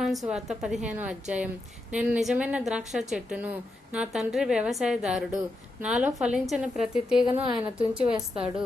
యోహాన్ సువార్త పదిహేను అధ్యాయం. నేను నిజమైన ద్రాక్ష చెట్టును నా తండ్రి వ్యవసాయదారుడు. నాలో ఫలించిన ప్రతి తీగను ఆయన తుంచివేస్తాడు.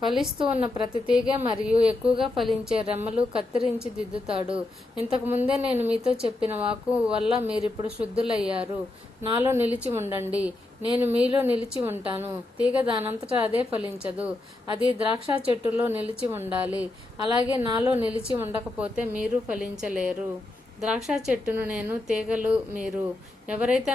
ఫలిస్తూ ఉన్న ప్రతి తీగ మరియు ఎక్కువగా ఫలించే రెమ్మలు కత్తిరించి దిద్దుతాడు. ఇంతకు ముందే నేను మీతో చెప్పిన వాకు వల్ల మీరిప్పుడు శుద్ధులయ్యారు. నాలో నిలిచి ఉండండి. నేను మీలో నిలిచి ఉంటాను. తీగ దానంతటా అదే ఫలించదు. అది ద్రాక్ష చెట్టులో నిలిచి ఉండాలి. అలాగే నాలో నిలిచి ఉండకపోతే మీరు ఫలించలేరు. ద్రాక్ష చెట్టును నేను తీగలు మీరు. ఎవరైతే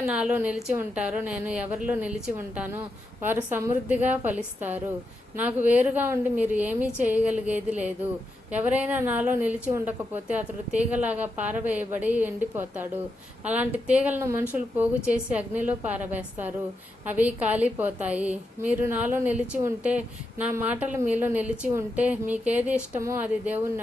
నాలో నిలిచి ఉంటారో నేను ఎవరిలో నిలిచి ఉంటానో వారు సమృద్ధిగా ఫలిస్తారు. నాకు వేరుగా ఉండి మీరు ఏమీ చేయగలిగేది లేదు. ఎవరైనా నాలో నిలిచి ఉండకపోతే అతడు తీగలాగా పారవేయబడి ఎండిపోతాడు. అలాంటి తీగలను మనుషులు పోగు చేసి అగ్నిలో పారవేస్తారు. అవి కాలిపోతాయి. మీరు నాలో నిలిచి ఉంటే నా మాటలు మీలో నిలిచి ఉంటే మీకేది ఇష్టమో అది దేవుణ్ణి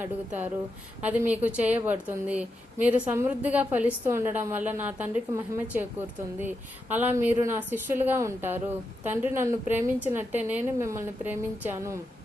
అడుగుతారు. అది మీకు చేయబడుతుంది. మీరు సమృద్ధిగా ఫలిస్తూ ఉండడం వల్ల నా తండ్రికి మహిమ చేకూరుతుంది. అలా మీరు నా శిష్యులుగా ఉంటారు. తండ్రి నన్ను ప్రేమించినట్టే నేను మిమ్మల్ని ప్రేమించాను.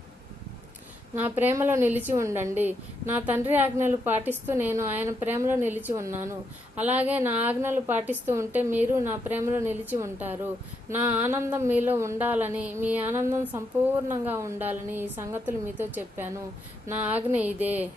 నా ప్రేమలో నిలిచి ఉండండి. నా తండ్రి ఆజ్ఞలు పాటిస్తూ నేను ఆయన ప్రేమలో నిలిచి ఉన్నాను. అలాగే నా ఆజ్ఞలు పాటిస్తూ ఉంటే మీరు నా ప్రేమలో నిలిచి ఉంటారు. నా ఆనందం మీలో ఉండాలని మీ ఆనందం సంపూర్ణంగా ఉండాలని ఈ సంగతులు మీతో చెప్పాను. నా ఆజ్ఞ ఇదే.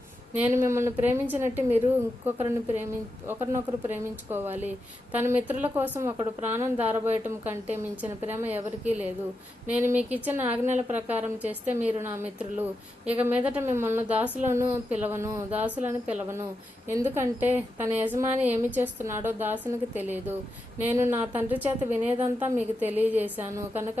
నేను మిమ్మల్ని ప్రేమించినట్టు మీరు ఇంకొకరిని ప్రేమి ఒకరినొకరు ప్రేమించుకోవాలి. తన మిత్రుల కోసం ఒకడు ప్రాణం దారబోయటం కంటే మించిన ప్రేమ ఎవరికీ లేదు. నేను మీకు ఇచ్చిన ఆజ్ఞల ప్రకారం చేస్తే మీరు నా మిత్రులు. ఇక మీదట మిమ్మల్ని దాసులను పిలవను దాసులను పిలవను. ఎందుకంటే తన యజమాని ఏమి చేస్తున్నాడో దాసునికి తెలియదు. నేను నా తండ్రి చేత వినేదంతా మీకు తెలియజేశాను. కనుక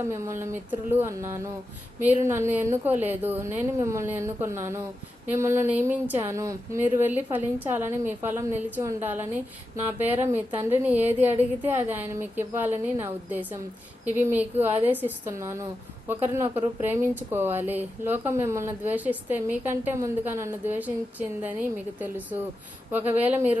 మిమ్మల్ని మిత్రులు అన్నాను. మీరు నన్ను ఎన్నుకోలేదు. నేను మిమ్మల్ని ఎన్నుకున్నాను. మిమ్మల్ని నియమించాను. మీరు వెళ్ళి ఫలించాలని మీ ఫలం నిలిచి ఉండాలని నా పేర మీ తండ్రిని ఏది అడిగితే అది ఆయన మీకు ఇవ్వాలని నా ఉద్దేశం. ఇవి మీకు ఆదేశిస్తున్నాను. ఒకరినొకరు ప్రేమించుకోవాలి. లోకం మిమ్మల్ని ద్వేషిస్తే మీకంటే ముందుగా నన్ను ద్వేషించిందని మీకు తెలుసు. ఒకవేళ మీరు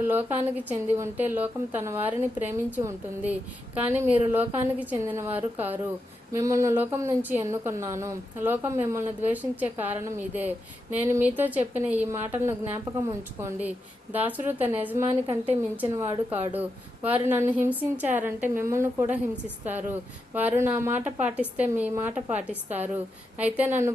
లోకానికి చెంది ఉంటే లోకం తన వారిని ప్రేమించి ఉంటుంది. కానీ మీరు లోకానికి చెందిన వారు కారు. మిమ్మల్ని లోకం నుంచి ఎన్నుకున్నాను. లోకం మిమ్మల్ని ద్వేషించే కారణం ఇదే. నేను మీతో చెప్పిన ఈ మాటలను జ్ఞాపకం ఉంచుకోండి. దాసుడు తన యజమాని కంటే మించినవాడు కాడు. వారు నన్ను హింసించారంటే మిమ్మల్ని కూడా హింసిస్తారు. వారు నా మాట పాటిస్తే మీ మాట పాటిస్తారు. అయితే నన్ను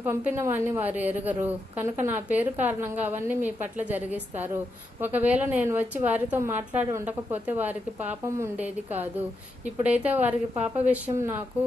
పంపిన వాణ్ణి వారు ఎరుగరు. కనుక నా పేరు కారణంగా అవన్నీ మీ పట్ల జరిగిస్తారు. ఒకవేళ నేను వచ్చి వారితో మాట్లాడి ఉండకపోతే వారికి పాపం ఉండేది కాదు. ఇప్పుడైతే వారికి పాప విషయం నాకు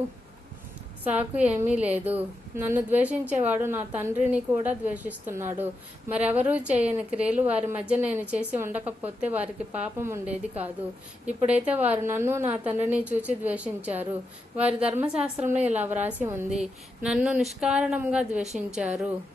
సాకు ఏమీ లేదు. నన్ను ద్వేషించేవాడు నా తండ్రిని కూడా ద్వేషిస్తున్నాడు. మరెవరూ చేయని క్రియలు వారి మధ్య నేను చేసి ఉండకపోతే వారికి పాపం ఉండేది కాదు. ఇప్పుడైతే వారు నన్ను నా తండ్రిని చూచి ద్వేషించారు. వారి ధర్మశాస్త్రంలో ఇలా వ్రాసి ఉంది. నన్ను నిష్కారణంగా ద్వేషించారు.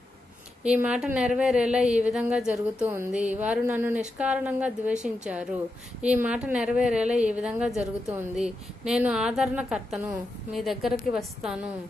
ఈ మాట నెరవేరేలా ఈ విధంగా జరుగుతూ ఉంది. వారు నన్ను నిష్కారణంగా ద్వేషించారు. ఈ మాట నెరవేరేలా ఈ విధంగా జరుగుతూ ఉంది. నేను ఆదరణకర్తను. మీ దగ్గరికి వస్తాను.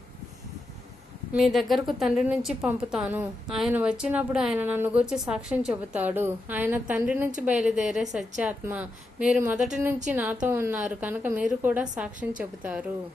మీ దగ్గరకు తండ్రి నుంచి పంపుతాను. ఆయన వచ్చినప్పుడు ఆయన నన్ను గురించి సాక్ష్యం చెబుతాడు. ఆయన తండ్రి నుంచి బయలుదేరే సత్యాత్మ. మీరు మొదటి నుంచి నాతో ఉన్నారు. కనుక మీరు కూడా సాక్ష్యం చెబుతారు.